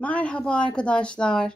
Merhaba arkadaşlar.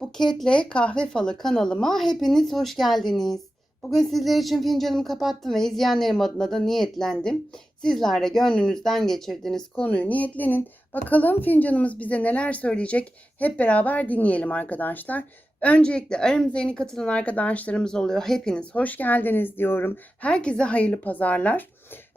Buketle Kahve Falı kanalıma hepiniz hoş geldiniz. Bugün sizler için fincanımı kapattım ve izleyenlerim adına da niyetlendim. Sizler de gönlünüzden geçirdiğiniz konuyu niyetlenin. Bakalım fincanımız bize neler söyleyecek. Hep beraber dinleyelim arkadaşlar. Öncelikle aramıza yeni katılan arkadaşlarımız oluyor. Hepiniz hoş geldiniz diyorum. Herkese hayırlı pazarlar.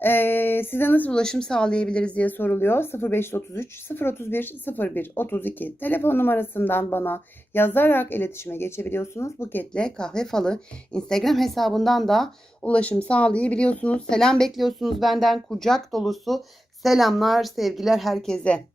Ee, size nasıl ulaşım sağlayabiliriz diye soruluyor. 0533 031 01 32 telefon numarasından bana yazarak iletişime geçebiliyorsunuz. Buketle kahve falı Instagram hesabından da ulaşım sağlayabiliyorsunuz. Selam bekliyorsunuz benden kucak dolusu selamlar sevgiler herkese.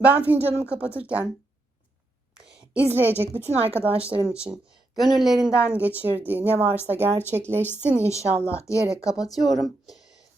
Ben fincanımı kapatırken izleyecek bütün arkadaşlarım için gönüllerinden geçirdiği ne varsa gerçekleşsin inşallah diyerek kapatıyorum.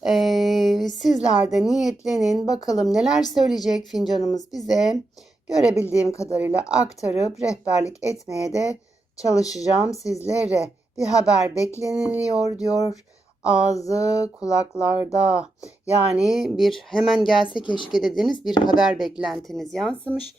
Ee, sizler de niyetlenin bakalım neler söyleyecek fincanımız bize görebildiğim kadarıyla aktarıp rehberlik etmeye de çalışacağım sizlere. Bir haber bekleniliyor diyor ağzı kulaklarda yani bir hemen gelse keşke dediğiniz bir haber beklentiniz yansımış.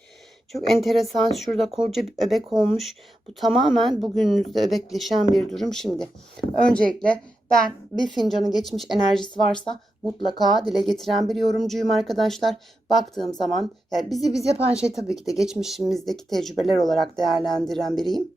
Çok enteresan şurada koca bir öbek olmuş. Bu tamamen bugününüzde öbekleşen bir durum. Şimdi öncelikle ben bir fincanın geçmiş enerjisi varsa mutlaka dile getiren bir yorumcuyum arkadaşlar. Baktığım zaman yani bizi biz yapan şey tabii ki de geçmişimizdeki tecrübeler olarak değerlendiren biriyim.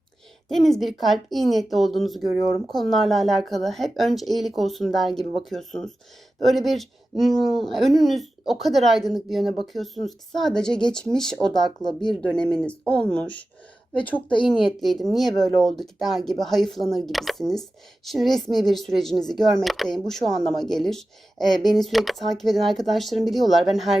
Temiz bir kalp, iyi niyetli olduğunuzu görüyorum. Konularla alakalı hep önce iyilik olsun der gibi bakıyorsunuz. Böyle bir hmm, önünüz o kadar aydınlık bir yöne bakıyorsunuz ki sadece geçmiş odaklı bir döneminiz olmuş ve çok da iyi niyetliydim. Niye böyle oldu ki der gibi hayıflanır gibisiniz. Şimdi resmi bir sürecinizi görmekteyim. Bu şu anlama gelir. Ee, beni sürekli takip eden arkadaşlarım biliyorlar. Ben her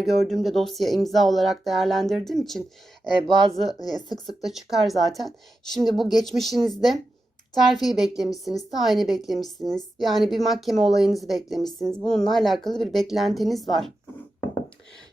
gördüğümde dosya imza olarak değerlendirdiğim için e, bazı e, sık sık da çıkar zaten. Şimdi bu geçmişinizde terfiyi beklemişsiniz, tayini beklemişsiniz. Yani bir mahkeme olayınızı beklemişsiniz. Bununla alakalı bir beklentiniz var.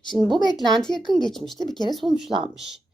Şimdi bu beklenti yakın geçmişte bir kere sonuçlanmış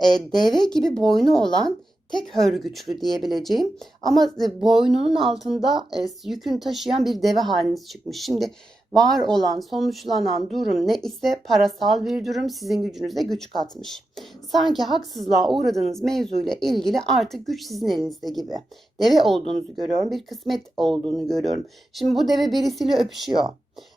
e, deve gibi boynu olan tek hörgüçlü diyebileceğim ama e, boynunun altında e, yükün taşıyan bir deve haliniz çıkmış. Şimdi var olan sonuçlanan durum ne ise parasal bir durum sizin gücünüze güç katmış. Sanki haksızlığa uğradığınız mevzuyla ilgili artık güç sizin elinizde gibi. Deve olduğunuzu görüyorum. Bir kısmet olduğunu görüyorum. Şimdi bu deve birisiyle öpüşüyor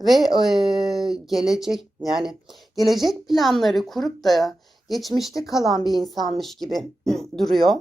ve e, gelecek yani gelecek planları kurup da geçmişte kalan bir insanmış gibi duruyor.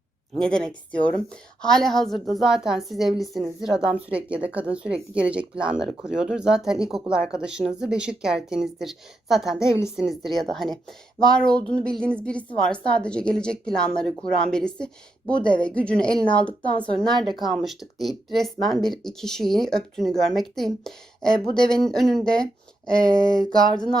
Ne demek istiyorum? Hali hazırda zaten siz evlisinizdir. Adam sürekli ya da kadın sürekli gelecek planları kuruyordur. Zaten ilkokul arkadaşınızdır, beşik kertenizdir. Zaten de evlisinizdir ya da hani var olduğunu bildiğiniz birisi var. Sadece gelecek planları kuran birisi. Bu deve gücünü eline aldıktan sonra nerede kalmıştık deyip resmen bir kişiyi öptüğünü görmekteyim. E, bu devenin önünde e, gardını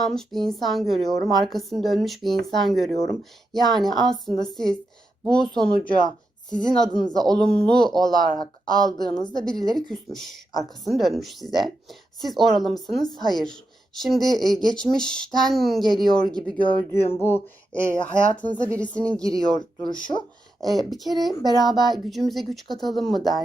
almış bir insan görüyorum. Arkasını dönmüş bir insan görüyorum. Yani aslında siz bu sonuca sizin adınıza olumlu olarak aldığınızda birileri küsmüş. Arkasını dönmüş size. Siz oralı mısınız? Hayır. Şimdi e, geçmişten geliyor gibi gördüğüm bu e, hayatınıza birisinin giriyor duruşu. E, bir kere beraber gücümüze güç katalım mı der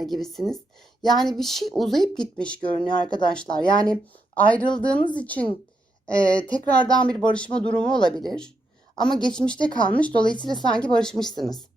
gibisiniz. Yani bir şey uzayıp gitmiş görünüyor arkadaşlar. Yani ayrıldığınız için tekrardan bir barışma durumu olabilir. Ama geçmişte kalmış dolayısıyla sanki barışmışsınız.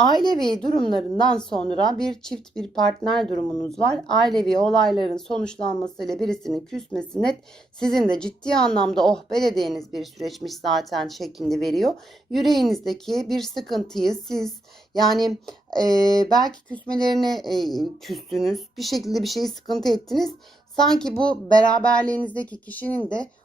Ailevi durumlarından sonra bir çift bir partner durumunuz var. Ailevi olayların sonuçlanmasıyla birisinin küsmesi net sizin de ciddi anlamda oh be dediğiniz bir süreçmiş zaten şeklinde veriyor. Yüreğinizdeki bir sıkıntıyı siz yani e, belki küsmelerine e, küstünüz bir şekilde bir şeyi sıkıntı ettiniz. Sanki bu beraberliğinizdeki kişinin de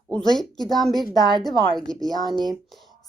uzayıp giden bir derdi var gibi yani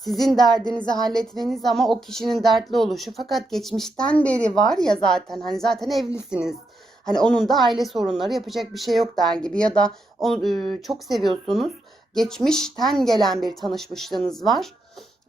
sizin derdinizi halletmeniz ama o kişinin dertli oluşu. Fakat geçmişten beri var ya zaten hani zaten evlisiniz. Hani onun da aile sorunları yapacak bir şey yok der gibi ya da onu e, çok seviyorsunuz. Geçmişten gelen bir tanışmışlığınız var.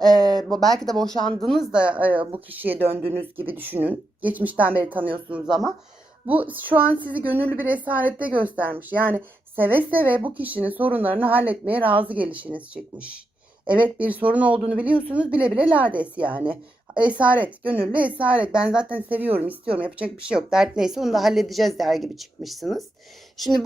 Ee, belki de boşandınız da e, bu kişiye döndüğünüz gibi düşünün. Geçmişten beri tanıyorsunuz ama. Bu şu an sizi gönüllü bir esarette göstermiş. Yani seve seve bu kişinin sorunlarını halletmeye razı gelişiniz çıkmış. Evet bir sorun olduğunu biliyorsunuz bile bile lades yani. Esaret, gönüllü esaret. Ben zaten seviyorum, istiyorum. Yapacak bir şey yok. Dert neyse onu da halledeceğiz der gibi çıkmışsınız. Şimdi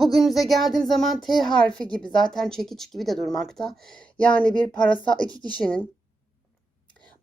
bugünüze geldiğim zaman T harfi gibi zaten çekiç gibi de durmakta. Yani bir parasal iki kişinin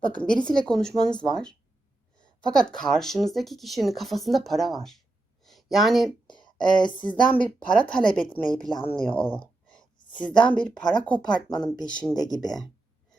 bakın birisiyle konuşmanız var. Fakat karşınızdaki kişinin kafasında para var. Yani e, sizden bir para talep etmeyi planlıyor o. Sizden bir para kopartmanın peşinde gibi.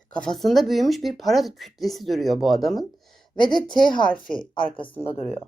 Kafasında büyümüş bir para kütlesi duruyor bu adamın. Ve de T harfi arkasında duruyor.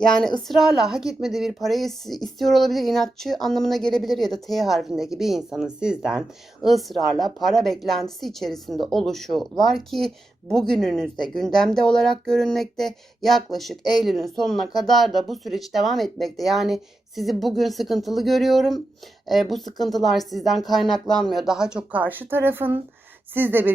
Yani ısrarla hak etmediği bir parayı istiyor olabilir, inatçı anlamına gelebilir ya da T harfindeki bir insanın sizden ısrarla para beklentisi içerisinde oluşu var ki bugününüzde gündemde olarak görünmekte. Yaklaşık Eylül'ün sonuna kadar da bu süreç devam etmekte. Yani sizi bugün sıkıntılı görüyorum. E, bu sıkıntılar sizden kaynaklanmıyor. Daha çok karşı tarafın siz de bir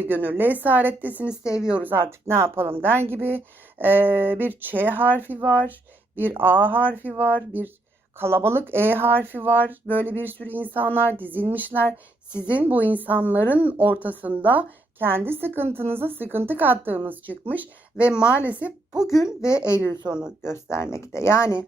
gönüllü esarettesiniz. Seviyoruz artık ne yapalım der gibi. E, bir Ç harfi var bir A harfi var, bir kalabalık E harfi var. Böyle bir sürü insanlar dizilmişler. Sizin bu insanların ortasında kendi sıkıntınıza sıkıntı kattığınız çıkmış ve maalesef bugün ve Eylül sonu göstermekte. Yani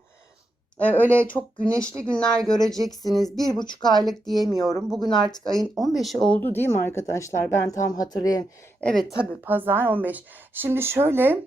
e, öyle çok güneşli günler göreceksiniz. Bir buçuk aylık diyemiyorum. Bugün artık ayın 15'i oldu değil mi arkadaşlar? Ben tam hatırlayayım. Evet tabii pazar 15. Şimdi şöyle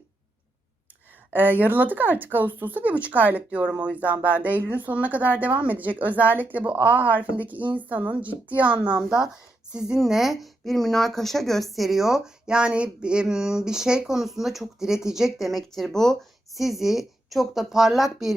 e, yarıladık artık Ağustos'u bir buçuk aylık diyorum o yüzden ben de. Eylül'ün sonuna kadar devam edecek. Özellikle bu A harfindeki insanın ciddi anlamda sizinle bir münakaşa gösteriyor. Yani bir şey konusunda çok diretecek demektir bu. Sizi çok da parlak bir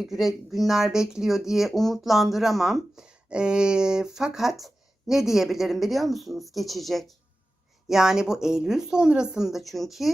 günler bekliyor diye umutlandıramam. E, fakat ne diyebilirim biliyor musunuz? Geçecek. Yani bu Eylül sonrasında çünkü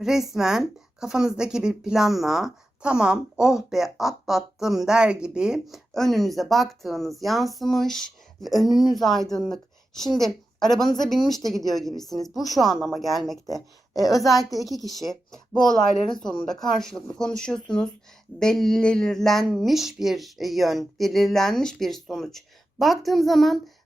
resmen kafanızdaki bir planla tamam oh be atlattım der gibi önünüze baktığınız yansımış ve önünüz aydınlık. Şimdi arabanıza binmiş de gidiyor gibisiniz. Bu şu anlama gelmekte. Ee, özellikle iki kişi bu olayların sonunda karşılıklı konuşuyorsunuz. Belirlenmiş bir yön, belirlenmiş bir sonuç. Baktığım zaman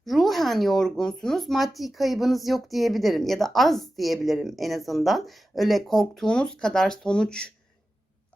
ruhen yorgunsunuz, maddi kaybınız yok diyebilirim ya da az diyebilirim en azından. Öyle korktuğunuz kadar sonuç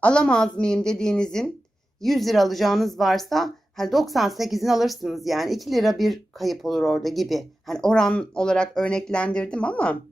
alamaz mıyım dediğinizin 100 lira alacağınız varsa hani 98'ini alırsınız yani 2 lira bir kayıp olur orada gibi. Hani oran olarak örneklendirdim ama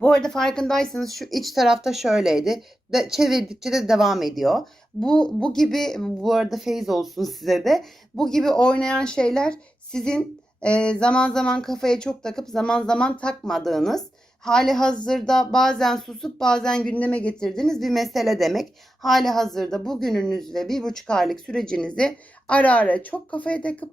bu arada farkındaysanız şu iç tarafta şöyleydi. De, çevirdikçe de devam ediyor. Bu bu gibi bu arada feyiz olsun size de. Bu gibi oynayan şeyler sizin e, zaman zaman kafaya çok takıp zaman zaman takmadığınız hali hazırda bazen susup bazen gündeme getirdiğiniz bir mesele demek. Hali hazırda bugününüz ve bir buçuk aylık sürecinizi ara ara çok kafaya takıp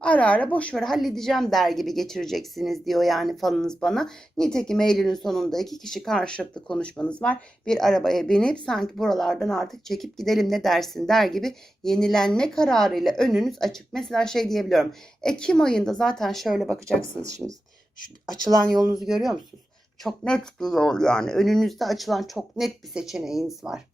ara ara boş ver halledeceğim der gibi geçireceksiniz diyor yani falınız bana. Nitekim Eylül'ün sonunda iki kişi karşılıklı konuşmanız var. Bir arabaya binip sanki buralardan artık çekip gidelim ne dersin der gibi yenilenme kararıyla önünüz açık. Mesela şey diyebiliyorum. Ekim ayında zaten şöyle bakacaksınız şimdi. Şu açılan yolunuzu görüyor musunuz? Çok net bir yol yani. Önünüzde açılan çok net bir seçeneğiniz var.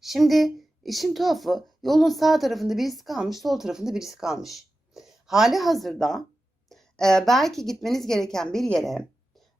Şimdi işin tuhafı yolun sağ tarafında birisi kalmış, sol tarafında birisi kalmış. Hali hazırda e, belki gitmeniz gereken bir yere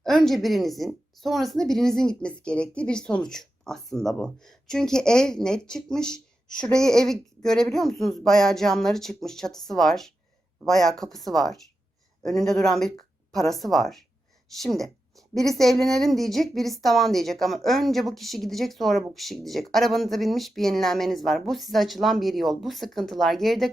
önce birinizin sonrasında birinizin gitmesi gerektiği bir sonuç aslında bu. Çünkü ev net çıkmış. Şurayı evi görebiliyor musunuz? Bayağı camları çıkmış, çatısı var. Bayağı kapısı var. Önünde duran bir parası var. Şimdi Birisi evlenelim diyecek, birisi tamam diyecek ama önce bu kişi gidecek, sonra bu kişi gidecek. Arabanıza binmiş bir yenilenmeniz var. Bu size açılan bir yol. Bu sıkıntılar geride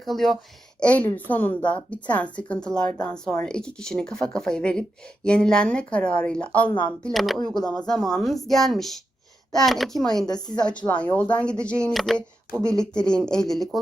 kalıyor. Eylül sonunda biten sıkıntılardan sonra iki kişinin kafa kafayı verip yenilenme kararıyla alınan planı uygulama zamanınız gelmiş. Ben Ekim ayında size açılan yoldan gideceğinizi, bu birlikteliğin evlilik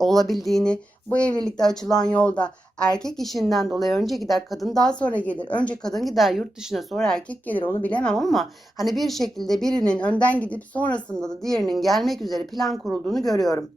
olabildiğini, bu evlilikte açılan yolda erkek işinden dolayı önce gider kadın daha sonra gelir. Önce kadın gider yurt dışına sonra erkek gelir onu bilemem ama hani bir şekilde birinin önden gidip sonrasında da diğerinin gelmek üzere plan kurulduğunu görüyorum.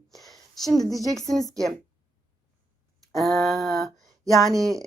Şimdi diyeceksiniz ki ee, yani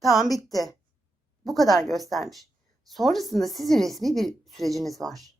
tamam bitti. Bu kadar göstermiş. Sonrasında sizin resmi bir süreciniz var.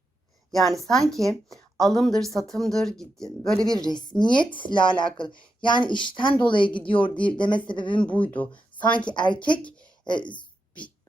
Yani sanki alımdır, satımdır, böyle bir resmiyetle alakalı. Yani işten dolayı gidiyor deme sebebim buydu. Sanki erkek e,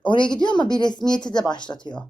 oraya gidiyor ama bir resmiyeti de başlatıyor.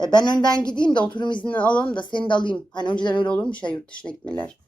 E, ben önden gideyim de oturum izni alalım da seni de alayım. Hani önceden öyle olurmuş ya yurt dışına gitmeler.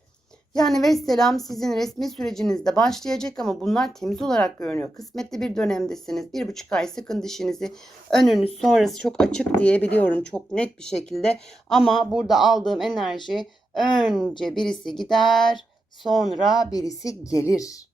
Yani vesselam sizin resmi sürecinizde başlayacak ama bunlar temiz olarak görünüyor. Kısmetli bir dönemdesiniz. Bir buçuk ay sıkın dişinizi. Önünüz sonrası çok açık diyebiliyorum çok net bir şekilde. Ama burada aldığım enerji önce birisi gider sonra birisi gelir.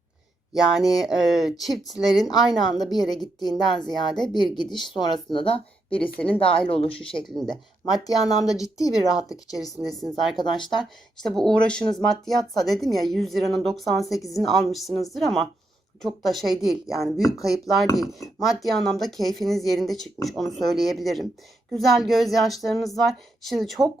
Yani e, çiftlerin aynı anda bir yere gittiğinden ziyade bir gidiş sonrasında da birisinin dahil oluşu şeklinde. Maddi anlamda ciddi bir rahatlık içerisindesiniz arkadaşlar. İşte bu uğraşınız maddiyatsa dedim ya 100 liranın 98'ini almışsınızdır ama çok da şey değil yani büyük kayıplar değil. Maddi anlamda keyfiniz yerinde çıkmış onu söyleyebilirim. Güzel gözyaşlarınız var. Şimdi çok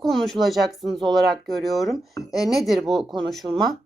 konuşulacaksınız olarak görüyorum. E, nedir bu konuşulma?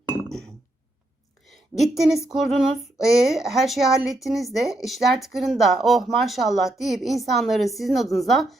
Gittiniz kurdunuz e, her şeyi hallettiniz de işler tıkırında oh maşallah deyip insanların sizin adınıza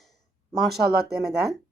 maşallah demeden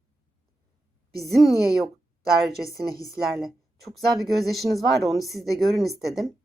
bizim niye yok dercesine hislerle. Çok güzel bir gözyaşınız var da onu siz de görün istedim.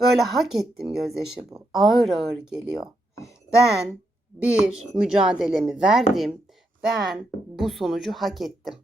Böyle hak ettim gözyaşı bu. Ağır ağır geliyor. Ben bir mücadelemi verdim. Ben bu sonucu hak ettim.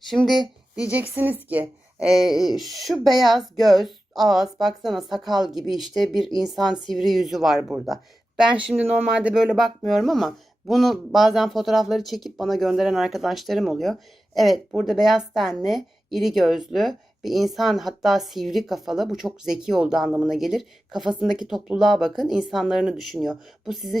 Şimdi diyeceksiniz ki e, şu beyaz göz, ağız, baksana sakal gibi işte bir insan sivri yüzü var burada. Ben şimdi normalde böyle bakmıyorum ama bunu bazen fotoğrafları çekip bana gönderen arkadaşlarım oluyor. Evet burada beyaz tenli, iri gözlü bir insan hatta sivri kafalı bu çok zeki olduğu anlamına gelir. Kafasındaki topluluğa bakın insanlarını düşünüyor. Bu sizin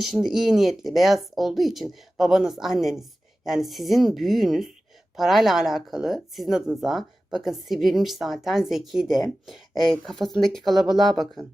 şimdi iyi niyetli beyaz olduğu için babanız anneniz yani sizin büyüğünüz parayla alakalı sizin adınıza bakın sivrilmiş zaten zeki de e, kafasındaki kalabalığa bakın.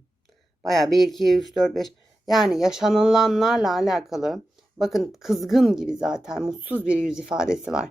Baya 1, 2, 3, 4, 5 yani yaşanılanlarla alakalı bakın kızgın gibi zaten mutsuz bir yüz ifadesi var.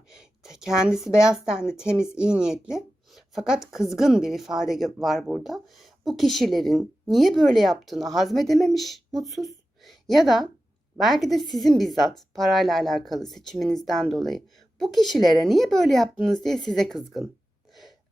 Kendisi beyaz tenli temiz iyi niyetli fakat kızgın bir ifade var burada. Bu kişilerin niye böyle yaptığını hazmedememiş, mutsuz ya da belki de sizin bizzat parayla alakalı seçiminizden dolayı bu kişilere niye böyle yaptınız diye size kızgın.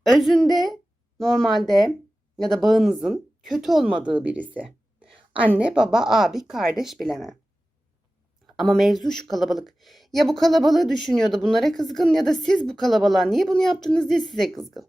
Özünde normalde ya da bağınızın kötü olmadığı birisi. Anne, baba, abi, kardeş bilemem. Ama mevzu şu kalabalık. Ya bu kalabalığı düşünüyordu bunlara kızgın ya da siz bu kalabalığa niye bunu yaptınız diye size kızgın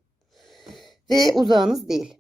ve uzağınız değil.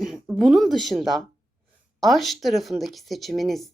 Bunun dışında aşk tarafındaki seçiminiz,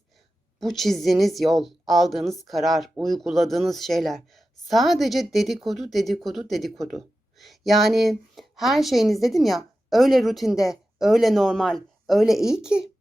bu çizdiğiniz yol, aldığınız karar, uyguladığınız şeyler sadece dedikodu, dedikodu, dedikodu. Yani her şeyiniz dedim ya öyle rutinde, öyle normal, öyle iyi ki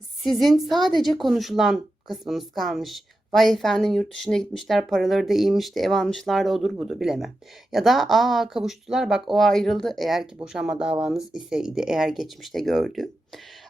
sizin sadece konuşulan kısmınız kalmış. Vay efendim yurt dışına gitmişler paraları da iyiymiş de ev almışlar da odur budur bilemem. Ya da aa kavuştular bak o ayrıldı eğer ki boşanma davanız iseydi eğer geçmişte gördü.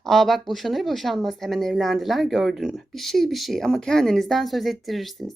Aa bak boşanır boşanmaz hemen evlendiler gördün mü? Bir şey bir şey ama kendinizden söz ettirirsiniz.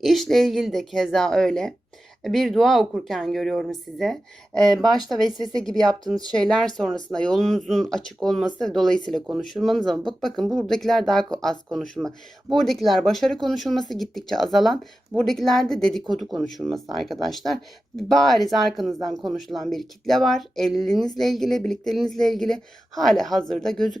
İşle ilgili de keza öyle bir dua okurken görüyorum size. Ee, başta vesvese gibi yaptığınız şeyler sonrasında yolunuzun açık olması dolayısıyla konuşulmanız ama bak bakın buradakiler daha az konuşulma. Buradakiler başarı konuşulması gittikçe azalan, buradakilerde dedikodu konuşulması arkadaşlar. Bariz arkanızdan konuşulan bir kitle var. Evliliğinizle ilgili, birlikteliğinizle ilgili hali hazırda gözü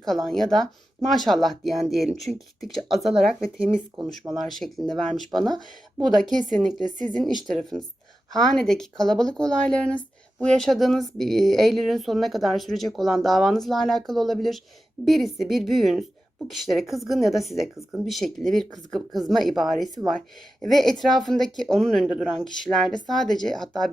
kalan ya da maşallah diyen diyelim. Çünkü gittikçe azalarak ve temiz konuşmalar şeklinde vermiş bana. Bu da kesinlikle sizin iş tarafınız hanedeki kalabalık olaylarınız, bu yaşadığınız Eylül'ün sonuna kadar sürecek olan davanızla alakalı olabilir. Birisi, bir büyüğünüz bu kişilere kızgın ya da size kızgın bir şekilde bir kızgı, kızma ibaresi var. Ve etrafındaki onun önünde duran kişilerde sadece hatta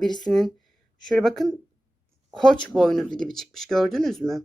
birisinin şöyle bakın koç boynuzu gibi çıkmış gördünüz mü?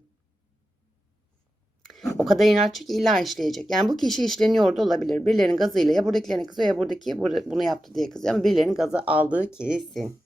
O kadar inatçı ki illa işleyecek. Yani bu kişi işleniyor da olabilir. Birilerinin gazıyla ya buradakilerine kızıyor ya buradaki bunu yaptı diye kızıyor. Ama birilerinin gazı aldığı kesin.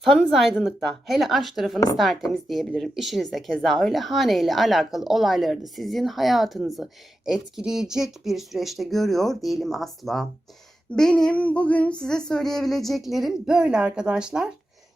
Fanınız aydınlıkta. Hele aşk tarafınız tertemiz diyebilirim. İşinizde keza öyle. Hane ile alakalı olayları da sizin hayatınızı etkileyecek bir süreçte görüyor değilim asla. Benim bugün size söyleyebileceklerim böyle arkadaşlar.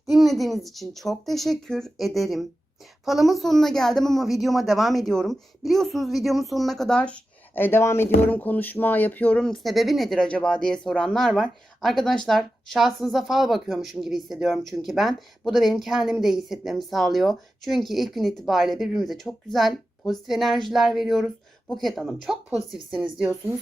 Dinlediğiniz için çok teşekkür ederim. Falımın sonuna geldim ama videoma devam ediyorum. Biliyorsunuz videomun sonuna kadar e, devam ediyorum, konuşma yapıyorum. Sebebi nedir acaba diye soranlar var. Arkadaşlar şahsınıza fal bakıyormuşum gibi hissediyorum çünkü ben. Bu da benim kendimi de iyi hissetmemi sağlıyor. Çünkü ilk gün itibariyle birbirimize çok güzel pozitif enerjiler veriyoruz. Buket Hanım çok pozitifsiniz diyorsunuz.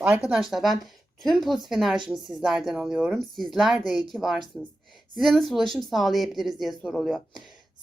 Arkadaşlar ben tüm pozitif enerjimi sizlerden alıyorum. Sizler de iyi ki varsınız. Size nasıl ulaşım sağlayabiliriz diye soruluyor.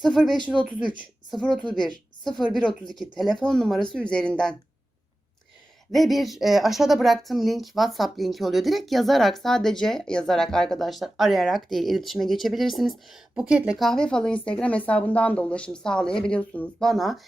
0533 031 0132 telefon numarası üzerinden ve bir e, aşağıda bıraktığım link WhatsApp linki oluyor. Direkt yazarak sadece yazarak arkadaşlar arayarak değil iletişime geçebilirsiniz. Buketle Kahve Falı Instagram hesabından da ulaşım sağlayabiliyorsunuz bana.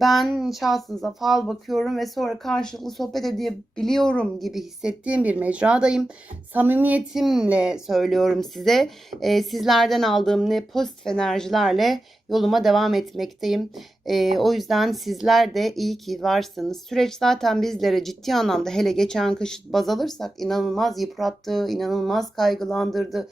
Ben şahsınıza fal bakıyorum ve sonra karşılıklı sohbet edebiliyorum gibi hissettiğim bir mecradayım. Samimiyetimle söylüyorum size. Sizlerden aldığım ne pozitif enerjilerle yoluma devam etmekteyim. E, o yüzden sizler de iyi ki varsınız. Süreç zaten bizlere ciddi anlamda hele geçen kış baz alırsak inanılmaz yıprattı, inanılmaz kaygılandırdı.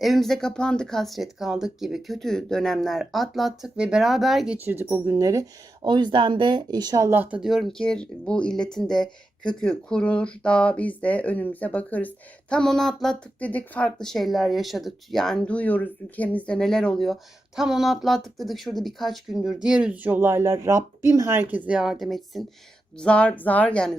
Evimize kapandık, hasret kaldık gibi kötü dönemler atlattık ve beraber geçirdik o günleri. O yüzden de inşallah da diyorum ki bu illetin de kökü kurur da biz de önümüze bakarız. Tam onu atlattık dedik farklı şeyler yaşadık. Yani duyuyoruz ülkemizde neler oluyor. Tam onu atlattık dedik şurada birkaç gündür diğer üzücü olaylar. Rabbim herkese yardım etsin. Zar zar yani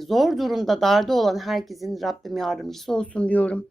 zor durumda darda olan herkesin Rabbim yardımcısı olsun diyorum.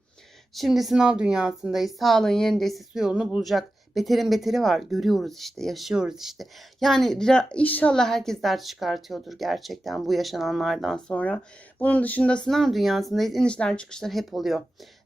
Şimdi sınav dünyasındayız. Sağlığın yerindeyse su yolunu bulacak. Beterin beteri var. Görüyoruz işte, yaşıyoruz işte. Yani inşallah herkes ders çıkartıyordur gerçekten bu yaşananlardan sonra. Bunun dışında sınav dünyasındayız. İnişler çıkışlar hep oluyor.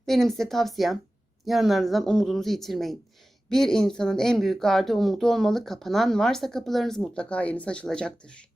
Benim size tavsiyem yarınlarınızdan umudunuzu yitirmeyin. Bir insanın en büyük gardı umudu olmalı. Kapanan varsa kapılarınız mutlaka yenisi açılacaktır.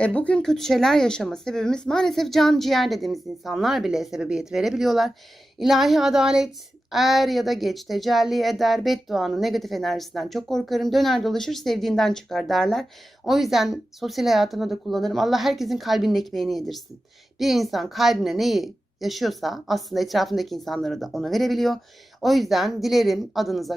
E, bugün kötü şeyler yaşama sebebimiz maalesef can ciğer dediğimiz insanlar bile sebebiyet verebiliyorlar. İlahi adalet er ya da geç tecelli eder. Bedduanın negatif enerjisinden çok korkarım. Döner dolaşır sevdiğinden çıkar derler. O yüzden sosyal hayatımda da kullanırım. Allah herkesin kalbinin ekmeğini yedirsin. Bir insan kalbine neyi yaşıyorsa aslında etrafındaki insanlara da ona verebiliyor. O yüzden dilerim adınıza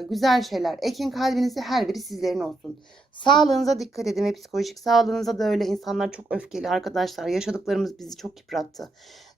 güzel şeyler ekin kalbinizi her biri sizlerin olsun. Sağlığınıza dikkat edin ve psikolojik sağlığınıza da öyle insanlar çok öfkeli arkadaşlar. Yaşadıklarımız bizi çok yıprattı.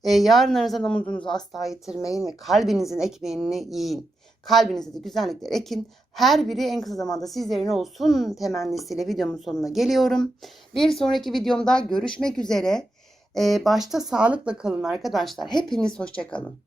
Ee, yarınlarınıza umudunuzu asla yitirmeyin ve kalbinizin ekmeğini yiyin. Kalbinize de güzellikler ekin. Her biri en kısa zamanda sizlerin olsun temennisiyle videomun sonuna geliyorum. Bir sonraki videomda görüşmek üzere. Ee, başta sağlıkla kalın arkadaşlar. Hepiniz hoşçakalın.